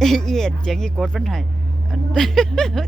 เอียนเสียงอีกดมันไห้อัน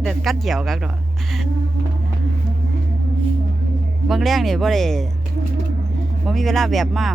แต่กัดเกี่ยวกันเนาะบางแรงนี่บ่ได้บ่มีเวลาแบบมา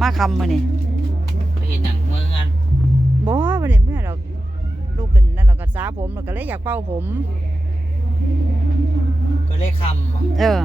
มาคำมื้อนี่ไปเห็นหนังเมื่องานบ่บ่ได้เมื่อเราลูกขึ้นนั่นเราก็สาผมเราก็เลยอยากเป่าผม ก็เลยคำบ่เออ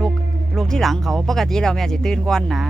ลูกลูกที่หลังเขาปกติเราแม่สิตื่นก่อนนะ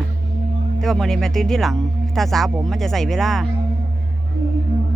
แต่ว่ามื้อนี้แม่ตื่นที่หลัง ถ้าสาผมมันจะใส่เวลา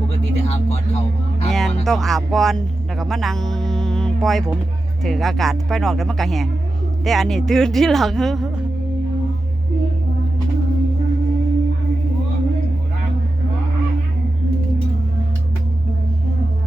ปกติแต่อาบก่อนเขาบ่แม่นก่ต้องอาบก่อนแล้วก็มานั่งปล่อยผมถืออากาศไปนอกแล้วมันก็แห้งแต่อันนี้ตื่นที่หลัง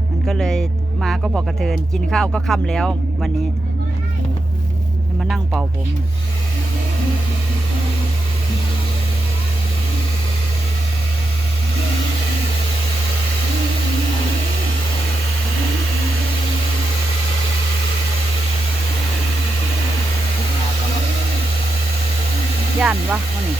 มันก็เลยมาก็พอกระเทินกินข้าวก็ค่ำแล้ววันนี้แล้วมานั่งเป่าผมานวะวันนี้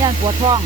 ย่านปวดท้อง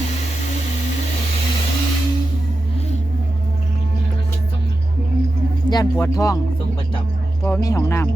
ทรงย่านปวดท้อง ทรงประจเพราะว่ามีห้องน้ำ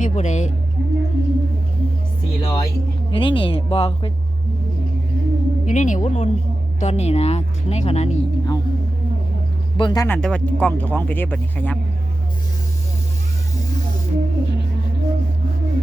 มีผู้ใดำสี่ร้อยอยู่ในนี่บอกว่าอยู่ในนี่อุ่นๆตอนนี้นะในขณะนี้เอาเบิ่งทางนั้น แต่ว่ากล้องเจ้าของไปได้บัดนี้ขยับ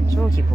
โชว์ขี้โผ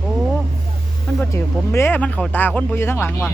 โอ้ มันบ่ถือผมเด้มันเข้าตาคนผู้อยู่ทางหลังว่ะ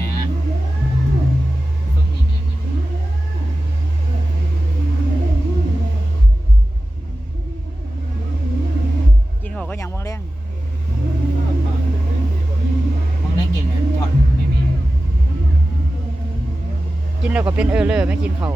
แล้วก็เป็นเออเลอไม่กินเขาว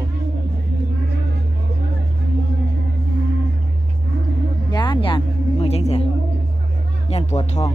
ย่านย่านมือจังเสียย่านปวดท้อง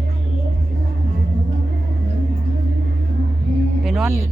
ไปนอนยื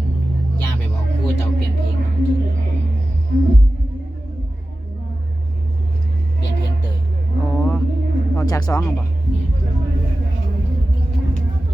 ย่างไปบอกครูเจ้าเปลี่ยนเพลงมาเมื่อกี้เปลี่ยนเพลงเตยอ๋อออกจากสองเหรอบ่เนี่ย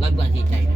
ร้อยเบื่อที่ใจได้ไหมอ๋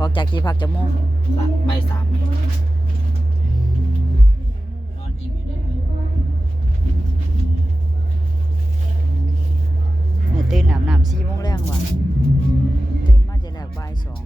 ออกจากที่พักจะม่วงสามใบสามเนี่ยนอนอิ่มอยู่ได้ละเนี่ยตื่นอาบน้ำสี่โมงแรงว่ะตื่นมาจะแลกบ่ายสอง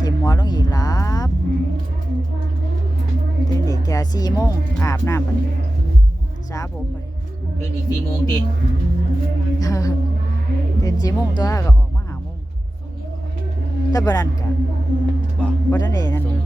ทิมหัวลงอีกรับตื่นเด็กแค่สี่โมงอาบน้ำไปสาผมไปเดินอีกสี่โมงตีตื่นสี่โมงตัวก็ออกมาหาโมง แต่บันั้นกะบอกบัทันเดนั่นส่ง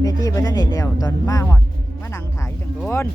เวทีบัทันเดแล้วตอนมาหอดมานั่งถ่ายอยู่ตั้งโดน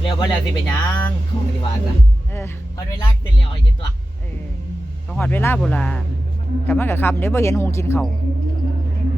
เร็วบ่แล้วสิเป็นหยังเขาปฏิวัติจ้ะเออพอเวลาเสร็จแล้วอีกตัวเออก็หอดเวลาโบราณกับมันกับคำเดี๋ยวพอเห็นหงกินเขาว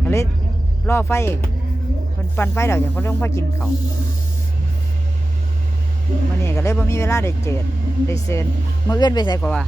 ก็เลยล่อไฟเพิ่นปันไฟเดี๋ยวอย่างเขาเรื่องพ่อกินเขาวมันนี่ก็เลยบ่มีเวลาได้เจอได้เซินมื่อเอื้อนไปใส่กว่าว่า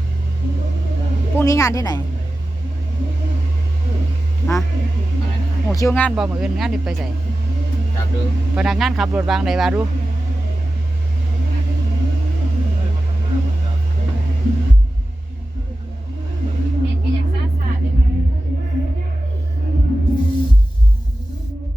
พรุ่งนี้งานที่ไหนฮะอะไรนะโหคิวงานบ่มื่อเอื้อนงานที่ไปใส่จับดูพนักงานขับรถวางใดว่าดู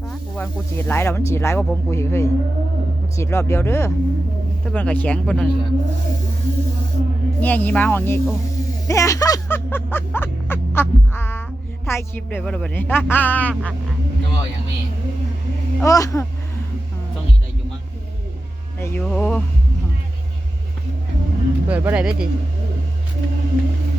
ฟ้ากูว่าอนกูฉีดหลายแล้วมันฉีดหลายกว่าผมกูอีกเฮ้ยมันฉีดรอบเดียวเด้อถ้าเป็นก็แข็งปานนั้นแง่งี้มาห้องงี้โอ้ เนี่ยถ่ายคลิปเลยบ่ล่ะบัดนี้ก็บอกอย่างแม่โอ้ช่วงนี้ได้อยู่มั้งได้อยู่ เปิดบ่ได้ได้อติ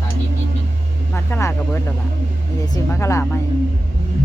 ทานนิดนิดนึงมันคาราก็เบิดแล้วล่ะนี่ได้ซื้อมาคาราใหม่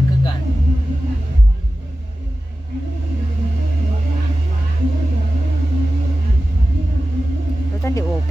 คือกัน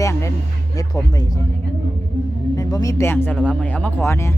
ป้งเล่นเฮ็ดผมไปซิแมันบ่มีแป้งซะหรอวะมื้อนี้เอามาขอเนี่ย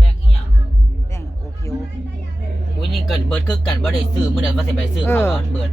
แป้งอีหยังแป้งโอพิวอุ้ยนี่เกิดเบิดคือกันบ่ได้ซื้อมื้อใดว่าสิไปซื้อเขาเออเอาเบิด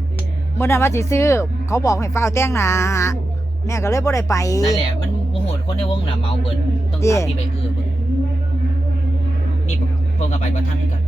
มื่อนั้นว่าสิซื้อ เขาบอกให้ฟ้าวแต่งหน้าแม่ก็เลยบ่ได้ไปนั่นแหละมันโมโหคนในวงน่ะเมาเบิดต้องเด้ตามพี่ไปเออเบิ่งนี่เพิ่นก็ไปบ่ทันให้กัน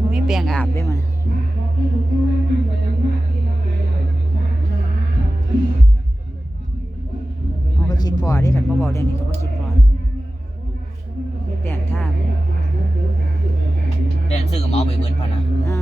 มันมีแปรงอาบด้วย พอได้กันมาบอกเรื่องนี้เขาก็คิดพอมีแปรงท่าแดนซื้อกับเมาไปเบิดพอนะอ่า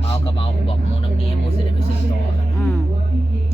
เมากับเมาบอกหมูน้ำนี้หมูสิได้ไปซื้อต่อกันอืม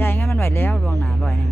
จ่ายเงินมันไหวแล้วดวงหนาลอยหนึง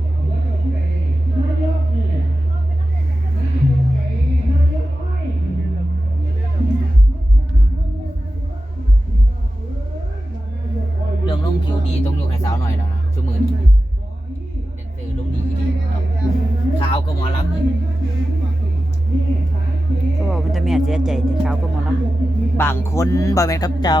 บ่แม่นกับเจ้า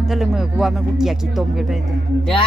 ำแต่ละมือกูว่ามันกูเกลียกขี้ต้มเกันไปเด้อ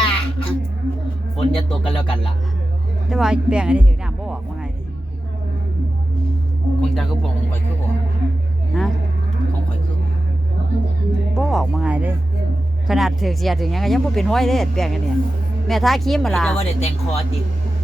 ฝนจะตกกันแล้วกันล่ะแต่ว่าแป้งอันนี้ถือน้ำบ่ออกมาไงเลยคงจะก็บอกของข่อยคือบ่ฮะของข่อยคือบ่บ่ออกมาไงเลยขนาดถือเสียถึงหยังก็ยังบ่เป็นห้อยเลยแป้งอันเนี้ยแม่ทาครีมมาล่ะเรียกว่าได้แต่งคอติ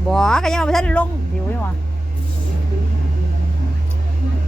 บ่ก็ยังบ่ทันได้ลงผิวยังวะ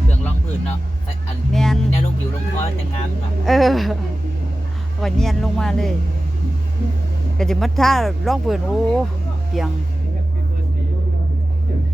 เครื่ องรองพื้นเนาะแต่อันแม่น แนวลงผิวลงคอแต่งงามเนาะเออก็เนียนลงมาเลยก็จะมาทาร่องปืนโอ้เปียง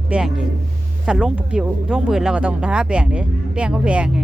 แป้งอีกขันลงผิวร่องปืนเราก็ต้องทาแป้งเด้แป้งก็แพงไง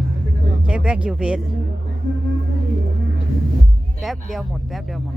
ใช้แป้งคิวเฟสแป๊บเดียวหมดแป๊บเดียวหมด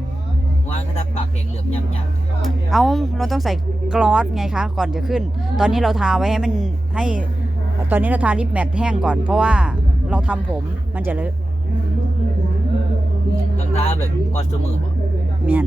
ว่าถ้าปากแดงเหลือบยำยเอาเราต้องใส่กลอสไงคะ ก่อนจะขึ้น ตอนนี้เราทาไว้ให้มันให้ ตอนนี้เราทาลิปแมทแห้งก่อน เพราะว่าเราทำผมมันจะเลอะำต้องทาแบบกอดสมือบ่เมียน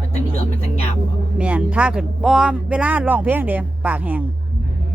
มันจังเหลือบมันจังหยาบบ่เมียนท่าขึ้นบอมเวลาร้องเพลงเด้ปากแห้ง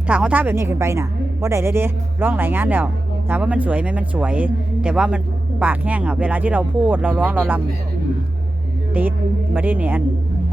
ถ้าเขาท่าแบบนี้ขึ้นไปน่ะบ่ได้เลยเด้ร้องหลายงานแล้วถามว่ามันสวยไหมมันสวย แต่ว่ามันปากแห้งอะ เวลาที่เราพูดเราร้องเราลำติดมาที่นี่อัน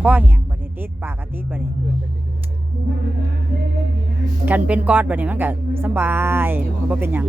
ข้อแห้งบัดนี้ติดปากก็ติดบัดนี้ กันเป็นกอดบัดนี้มันก็สำบายมันบ่เป็นหยัง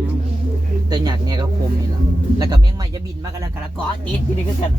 แต่หยาดเนี่ยก็คมนี่ล่ะแล้วก็แมงไม้จะบินมากันแล้วกันละกอติดที่นี่ก็กัน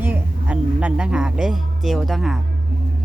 นี่อันนั่นต่างหากเด้ เจลต่างหาก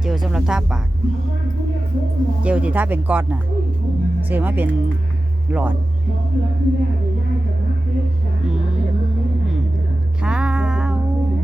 เจลสำหรับทาปาก เจลที่ทาเป็นก้อนน่ะซื้อมาเป็นหลอดอืมขาว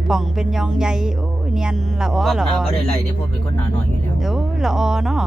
ผ่องเป็นยองใยโอ้ยเนียนละอ้อบอกหละน้าอ้อบ่ได้ไล่ได้เพราะเป็นคนหน้าน้อยอยู่แล้วเดี๋ยวละอ้อเนาะ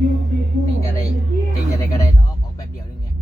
นี่ก็ได้ติงจะได้ก็ได้ดอกออกแบบเดียวนึงเนี่ย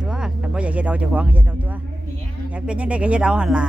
ตัวคันบ่อยากเฮ็ดเอาเจ้าของก็เฮ็ดเอาตัวเนี่ยอยากเป็นยังไงก็เฮ็ดเอาหั่นล่ะ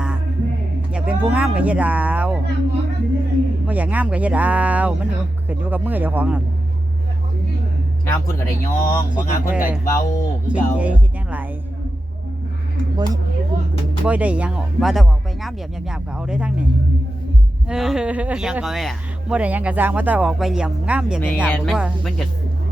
อยากเป็นผู้งามก็เฮ็ดเอาบ่อยากงามก็เฮ็ดเอา มันอยู่ขึ้นอยู่กับมือเจ้าของน่ะงามคุณก็ได้ย่องบ่งามคุณก็เบาคือคิดเก่าใหญ่คิดหยังหลายบ่บ่ได้หยังออกว่าแต่ออกไปงามเหลี่ยมหยาบๆก็เอาได้ทั้งนี้ เออเอียงก็แม่บ่ได้หยังก็สร้างว่าแต่ออกไปเหลี่ยมงามเหลี่ยมแม่หยาบๆมันก็ว่ามันก็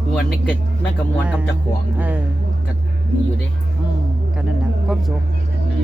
มวนนี่ก็มันก็มวนกับเจักของเออก็มีอยู่เด้อืมก็นั่นแหละความสุข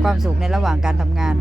ความสุขในระหว่างการทำงาน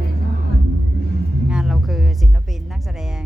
งานเราคือศิลปินนักแสดง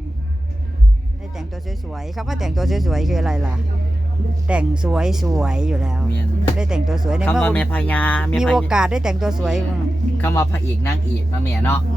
ได้แต่งตัวสวยๆคำว่าแต่งตัวสวยๆคืออะไรล่ะ แต่งสวยๆอยู่แล้ว เมียนได้แต่งตัวสวยในคำเมื่ว่าอแม่พญาแม่มีพโอญากาสได้แต่งตัวสวยอืมคำว่าพระเอกนางเอกมาแม่เนาะ อื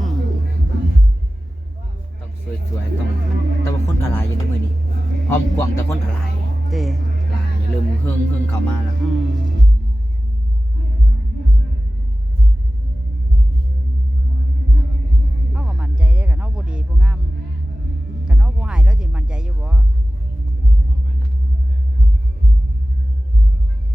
มต้อง สวยๆต้องแต่ว่าคนกะหลายอยู่ในมือนี้อ้อมกว้างแต่คนกะหลายเด้หลายเริ่มเฮิงเฮิงเข้ามาแล้ว อืม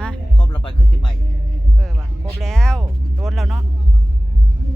ฮะครบเราไปคือสิไปเออว่ะครบแล้วโดนแล้วเนาะ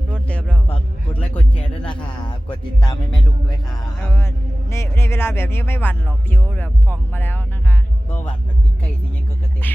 โดนเติบแล้วฝากกดไลค์กดแชร์ด้วยนะคะกดติดตามให้แม่ลุงด้วยค่ะเออในในเวลาแบบนี้ไม่หวั่นหรอกผิวแบบผ่องมาแล้วนะคะเมื่อวันแบบปีใกล้สิยังก็กระเต็ม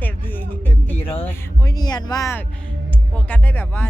เต็มที่เต็มที่เลยโอ้ยเนียนมากโฟกัสได้แบบว่า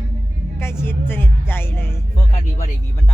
ใกล้ชิดสนิทใจเลยพวกคดีว่าเด็กวีมันด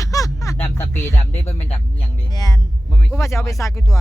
ำดำสเปรย์ดำได้เป็นเป็นดำอหย่างเดีเนียนบ่แม่นกูว่าจะเอาไปซักกูตัว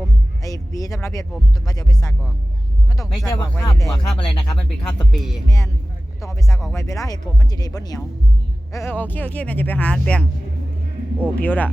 ผมไอ้หวีสำหรับเบียดผมตัวว่าจะเอาไปซักออกมันต้องไม่ใช่ซักอว่าอกไว้คราบเรื่หัอวยคราบอะไรนะครับ มันเป็นคราบสเปรย์ๆแม่นต้องเอาไปซักออกไว้เวลาเห็ดผมมันจะได้บ่เหนียว เออเออโอเคโอเคแม่จะไปหาแป้งโอ้ผิวละ